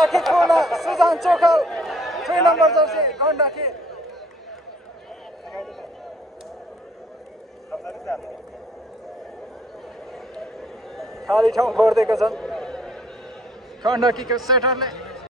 गण्डाखे कोना सुजान चोखाल थ्री नम्बर जर्सी के. खाली ठाउँ गरिदिएका छन् गण्डाकीको सेटरले